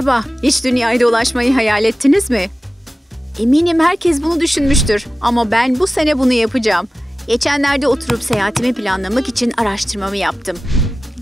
Merhaba, hiç dünyayı dolaşmayı hayal ettiniz mi? Eminim herkes bunu düşünmüştür ama ben bu sene bunu yapacağım. Geçenlerde oturup seyahatimi planlamak için araştırmamı yaptım.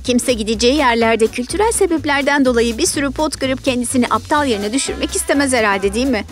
Kimse gideceği yerlerde kültürel sebeplerden dolayı bir sürü pot kırıp kendisini aptal yerine düşürmek istemez herhalde değil mi?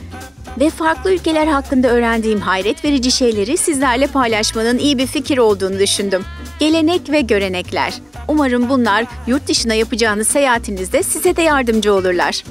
Ve farklı ülkeler hakkında öğrendiğim hayret verici şeyleri sizlerle paylaşmanın iyi bir fikir olduğunu düşündüm. Gelenek ve görenekler. Umarım bunlar yurt dışına yapacağınız seyahatinizde size de yardımcı olurlar.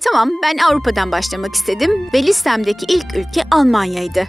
Tamam, ben Avrupa'dan başlamak istedim ve listemdeki ilk ülke Almanya'ydı.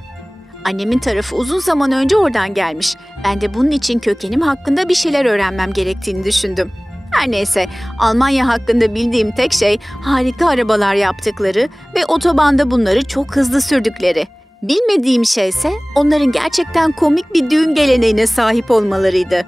Annemin tarafı uzun zaman önce oradan gelmiş. Ben de bunun için kökenim hakkında bir şeyler öğrenmem gerektiğini düşündüm. Her neyse, Almanya hakkında bildiğim tek şey harika arabalar yaptıkları ve otobanda bunları çok hızlı sürdükleri. Bilmediğim şey ise onların gerçekten komik bir düğün geleneğine sahip olmalarıydı.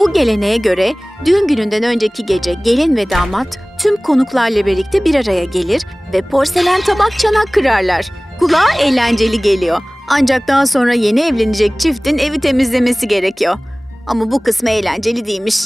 Bu geleneğe göre düğün gününden önceki gece gelin ve damat tüm konuklarla birlikte bir araya gelir ve porselen tabak çanak kırarlar. Kulağa eğlenceli geliyor. Ancak daha sonra yeni evlenecek çiftin evi temizlemesi gerekiyor. Ama bu kısmı eğlenceli değilmiş.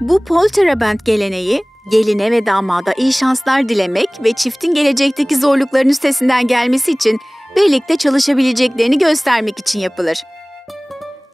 Bu polterabend geleneği geline ve damada iyi şanslar dilemek ve çiftin gelecekteki zorlukların üstesinden gelmesi için birlikte çalışabileceklerini göstermek için yapılır.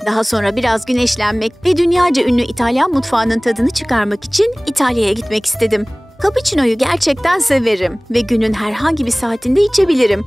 Daha sonra biraz güneşlenmek ve dünyaca ünlü İtalyan mutfağının tadını çıkarmak için İtalya'ya gitmek istedim. Cappuccino'yu gerçekten severim ve günün herhangi bir saatinde içebilirim.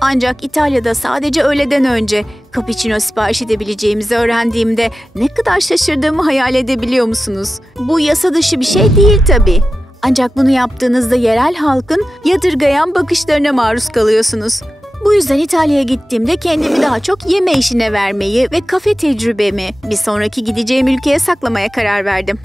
Ancak İtalya'da sadece öğleden önce cappuccino sipariş edebileceğimizi öğrendiğimde ne kadar şaşırdığımı hayal edebiliyor musunuz? Bu yasa dışı bir şey değil tabii. Ancak bunu yaptığınızda yerel halkın yadırgayan bakışlarına maruz kalıyorsunuz. Bu yüzden İtalya'ya gittiğimde kendimi daha çok yeme işine vermeyi ve kafe tecrübemi bir sonraki gideceğim ülkeye saklamaya karar verdim.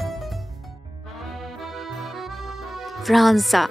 Fransa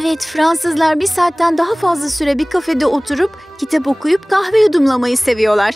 Evet, Fransızlar bir saatten daha fazla süre bir kafede oturup kitap okuyup kahve yudumlamayı seviyorlar.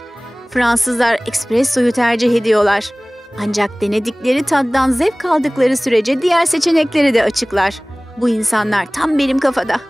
Fransızlar espressoyu tercih ediyorlar. Ancak denedikleri taddan zevk aldıkları sürece diğer seçenekleri de açıklar. Bu insanlar tam benim kafada.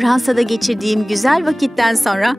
Fransa'da geçirdiğim güzel vakitten sonra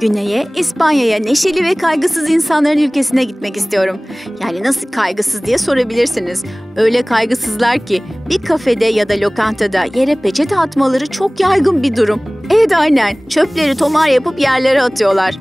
Güney'e, İspanya'ya, neşeli ve kaygısız insanların ülkesine gitmek istiyorum. Yani nasıl kaygısız diye sorabilirsiniz. Öyle kaygısızlar ki bir kafede ya da lokantada yere peçete atmaları çok yaygın bir durum. Evet aynen, çöpleri tomar yapıp yerlere atıyorlar.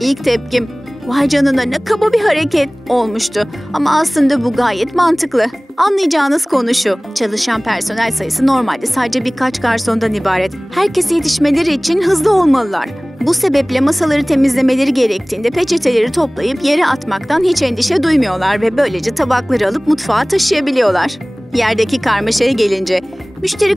İlk tepkim, vay canına ne kaba bir hareket olmuştu. Ama aslında bu gayet mantıklı. Anlayacağınız konu şu, çalışan personel sayısı normalde sadece birkaç garsondan ibaret. Herkese yetişmeleri için hızlı olmalılar. Bu sebeple masaları temizlemeleri gerektiğinde peçeteleri toplayıp yere atmaktan hiç endişe duymuyorlar ve böylece tabakları alıp mutfağa taşıyabiliyorlar. Yerdeki karmaşaya gelince müşteri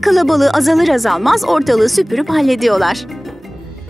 kalabalığı azalır azalmaz ortalığı süpürüp hallediyorlar.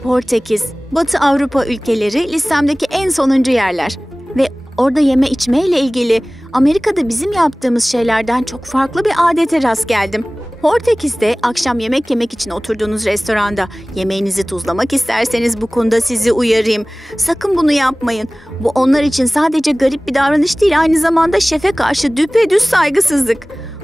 Portekiz, Batı Avrupa ülkeleri listemdeki en sonuncu yerler ve orada yeme içme ile ilgili Amerika'da bizim yaptığımız şeylerden çok farklı bir adete rast geldim. Portekiz'de akşam yemek yemek için oturduğunuz restoranda yemeğinizi tuzlamak isterseniz bu konuda sizi uyarayım. Sakın bunu yapmayın. Bu onlar için sadece garip bir davranış değil aynı zamanda şefe karşı düpedüz saygısızlık.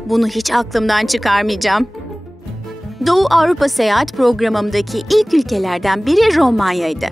Bunu hiç aklımdan çıkarmayacağım. Doğu Avrupa seyahat programımdaki ilk ülkelerden biri Romanya'ydı.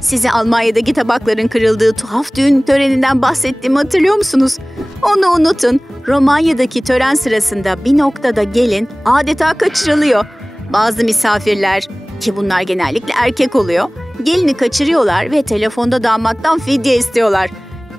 Size Almanya'daki tabakların kırıldığı tuhaf düğün töreninden bahsettiğimi hatırlıyor musunuz? Onu unutun. Romanya'daki tören sırasında bir noktada gelin adeta kaçırılıyor. Bazı misafirler ki bunlar genellikle erkek oluyor, gelini kaçırıyorlar ve telefonda damattan fidye istiyorlar.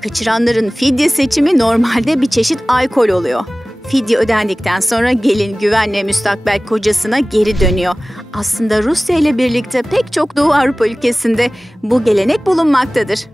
Kaçıranların fidye seçimi normalde bir çeşit alkol oluyor. Fidye ödendikten sonra gelin güvenle müstakbel kocasına geri dönüyor. Aslında Rusya ile birlikte pek çok Doğu Avrupa ülkesinde bu gelenek bulunmaktadır.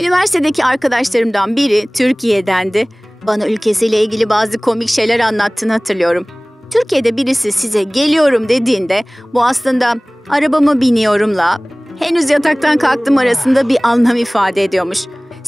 Üniversitedeki arkadaşlarımdan biri Türkiye'dendi. Bana ülkesiyle ilgili bazı komik şeyler anlattığını hatırlıyorum. Türkiye'de birisi size geliyorum dediğinde bu aslında arabama biniyorumla henüz yataktan kalktım arasında bir anlam ifade ediyormuş.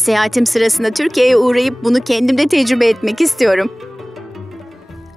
Seyahatim sırasında Türkiye'ye uğrayıp bunu kendimde tecrübe etmek istiyorum.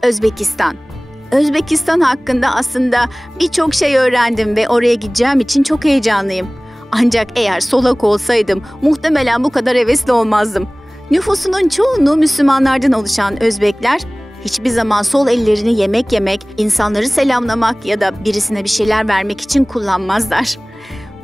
Özbekistan Özbekistan hakkında aslında birçok şey öğrendim ve oraya gideceğim için çok heyecanlıyım. Ancak eğer solak olsaydım muhtemelen bu kadar hevesli olmazdım. Nüfusunun çoğunluğu Müslümanlardan oluşan Özbekler hiçbir zaman sol ellerini yemek yemek, insanları selamlamak ya da birisine bir şeyler vermek için kullanmazlar.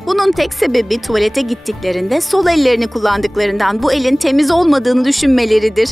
Bunun tek sebebi tuvalete gittiklerinde sol ellerini kullandıklarından bu elin temiz olmadığını düşünmeleridir.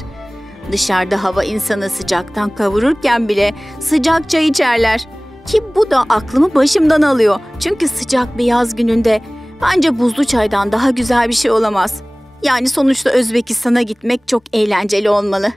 Dışarıda hava insanı sıcaktan kavururken bile sıcak çay içerler. Ki bu da aklımı başımdan alıyor. Çünkü sıcak bir yaz gününde bence buzlu çaydan daha güzel bir şey olamaz. Yani sonuçta Özbekistan'a gitmek çok eğlenceli olmalı.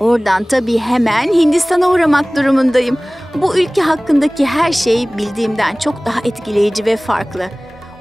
Oradan tabii hemen Hindistan'a uğramak durumundayım. Bu ülke hakkındaki her şey bildiğimden çok daha etkileyici ve farklı.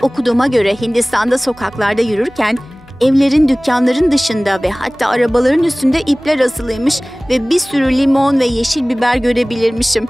Okuduğuma göre Hindistan'da sokaklarda yürürken evlerin, dükkanların dışında ve hatta arabaların üstünde ipler asılıymış ve bir sürü limon ve yeşil biber görebilirmişim.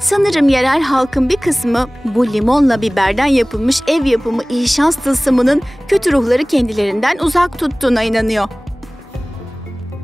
Sanırım yerel halkın bir kısmı bu limonla biberden yapılmış ev yapımı iyi şans tılsımının kötü ruhları kendilerinden uzak tuttuğuna inanıyor.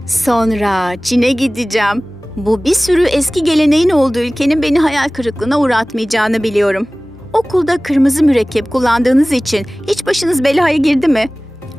Sonra Çin'e gideceğim. Bu bir sürü eski geleneğin olduğu ülkenin beni hayal kırıklığına uğratmayacağını biliyorum. Okulda kırmızı mürekkep kullandığınız için hiç başınız belaya girdi mi?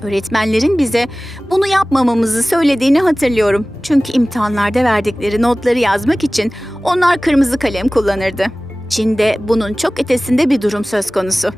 Öğretmenlerin bize bunu yapmamamızı söylediğini hatırlıyorum. Çünkü imtihanlarda verdikleri notları yazmak için onlar kırmızı kalem kullanırdı. Çin'de bunun çok ötesinde bir durum söz konusu.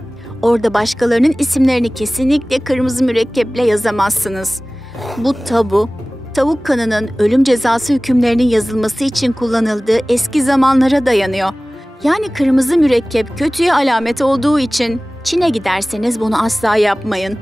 Orada başkalarının isimlerini kesinlikle kırmızı mürekkeple yazamazsınız. Bu tabu, tavuk kanının ölüm cezası hükümlerinin yazılması için kullanıldığı eski zamanlara dayanıyor. Yani kırmızı mürekkep kötüye alamet olduğu için Çin'e giderseniz bunu asla yapmayın.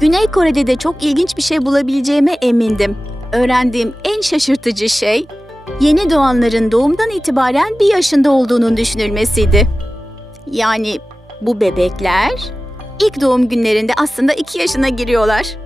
Güney Kore'de de çok ilginç bir şey bulabileceğime emindim. Öğrendiğim en şaşırtıcı şey, yeni doğanların doğumdan itibaren bir yaşında olduğunun düşünülmesiydi. Yani bu bebekler ilk doğum günlerinde aslında iki yaşına giriyorlar.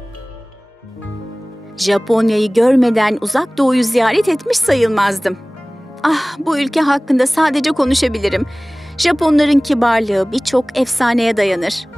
Japonya'yı görmeden uzak doğuyu ziyaret etmiş sayılmazdım. Ah bu ülke hakkında sadece konuşabilirim. Japonların kibarlığı birçok efsaneye dayanır.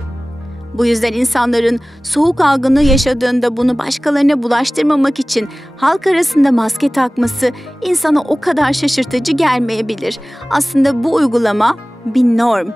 Bu yüzden insanların soğuk algını yaşadığında bunu başkalarına bulaştırmamak için halk arasında maske takması insana o kadar şaşırtıcı gelmeyebilir. Aslında bu uygulama bir norm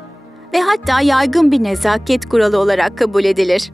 ve hatta yaygın bir nezaket kuralı olarak kabul edilir.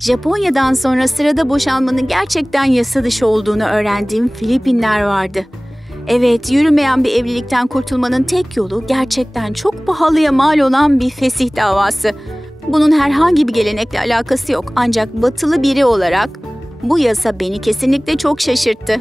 Japonya'dan sonra sırada boşanmanın gerçekten yasa dışı olduğunu öğrendiğim Filipinler vardı. Evet, yürümeyen bir evlilikten kurtulmanın tek yolu gerçekten çok pahalıya mal olan bir fesih davası. Bunun herhangi bir gelenekle alakası yok ancak batılı biri olarak bu yasa beni kesinlikle çok şaşırttı.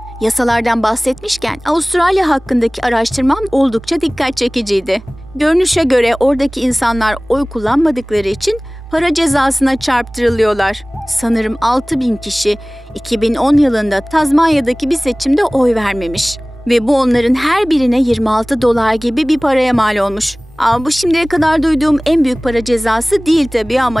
Yasalardan bahsetmişken Avustralya hakkındaki araştırmam oldukça dikkat çekiciydi. Görünüşe göre oradaki insanlar oy kullanmadıkları için para cezasına çarptırılıyorlar. Sanırım 6 bin kişi 2010 yılında Tazmanya'daki bir seçimde oy vermemiş. Ve bu onların her birine 26 dolar gibi bir paraya mal olmuş. Aa, bu şimdiye kadar duyduğum en büyük para cezası değil tabii ama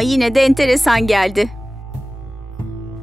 yine de enteresan geldi.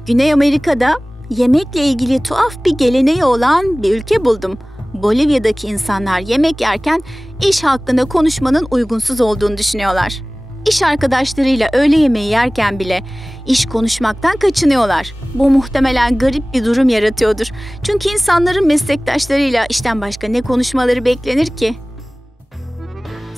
Güney Amerika'da yemekle ilgili tuhaf bir geleneği olan bir ülke buldum. Bolivya'daki insanlar yemek yerken iş hakkında konuşmanın uygunsuz olduğunu düşünüyorlar. İş arkadaşlarıyla öğle yemeği yerken bile iş konuşmaktan kaçınıyorlar. Bu muhtemelen garip bir durum yaratıyordur. Çünkü insanların meslektaşlarıyla işten başka ne konuşmaları beklenir ki?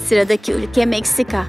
Sıradaki ülke Meksika.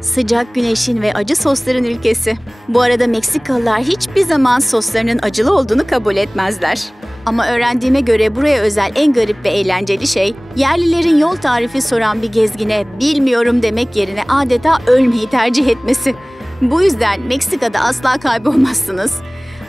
Sıcak güneşin ve acı sosların ülkesi. Bu arada Meksikalılar hiçbir zaman soslarının acılı olduğunu kabul etmezler. Ama öğrendiğime göre buraya özel en garip ve eğlenceli şey, yerlilerin yol tarifi soran bir gezgine bilmiyorum demek yerine adeta ölmeyi tercih etmesi. Bu yüzden Meksika'da asla kaybolmazsınız.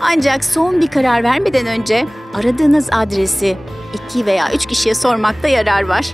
Ancak son bir karar vermeden önce aradığınız adresi iki veya üç kişiye sormakta yarar var.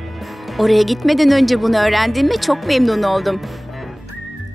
Oraya gitmeden önce bunu öğrendiğime çok memnun oldum.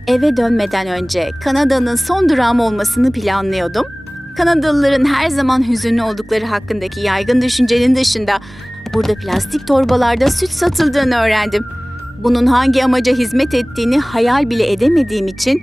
Eve dönmeden önce Kanada'nın son durağım olmasını planlıyordum. Kanadalıların her zaman hüzünlü oldukları hakkındaki yaygın düşüncenin dışında burada plastik torbalarda süt satıldığını öğrendim. Bunun hangi amaca hizmet ettiğini hayal bile edemediğim için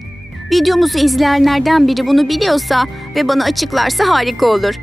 videomuzu izleyenlerden biri bunu biliyorsa ve bana açıklarsa harika olur.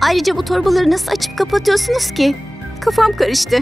Ayrıca bu torbaları nasıl açıp kapatıyorsunuz ki? Kafam karıştı.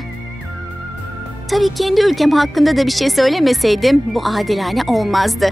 Tabii kendi ülkem hakkında da bir şey söylemeseydim bu adilane olmazdı.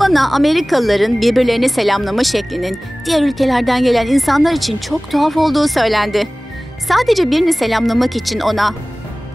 Bana Amerikalıların birbirlerini selamlama şeklinin diğer ülkelerden gelen insanlar için çok tuhaf olduğu söylendi. Sadece birini selamlamak için ona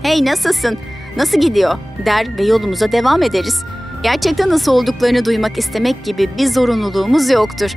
"Hey nasılsın? Nasıl gidiyor?" der ve yolumuza devam ederiz. Gerçekten nasıl olduklarını duymak istemek gibi bir zorunluluğumuz yoktur.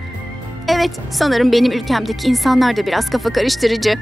Evet, sanırım benim ülkemdeki insanlar da biraz kafa karıştırıcı.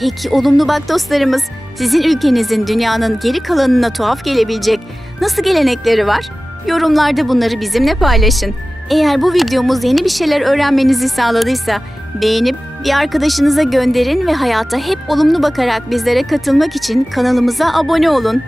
Peki olumlu bak dostlarımız, sizin ülkenizin dünyanın geri kalanına tuhaf gelebilecek nasıl gelenekleri var? Yorumlarda bunları bizimle paylaşın. Eğer bu videomuz yeni bir şeyler öğrenmenizi sağladıysa beğenip bir arkadaşınıza gönderin ve hayata hep olumlu bakarak bizlere katılmak için kanalımıza abone olun.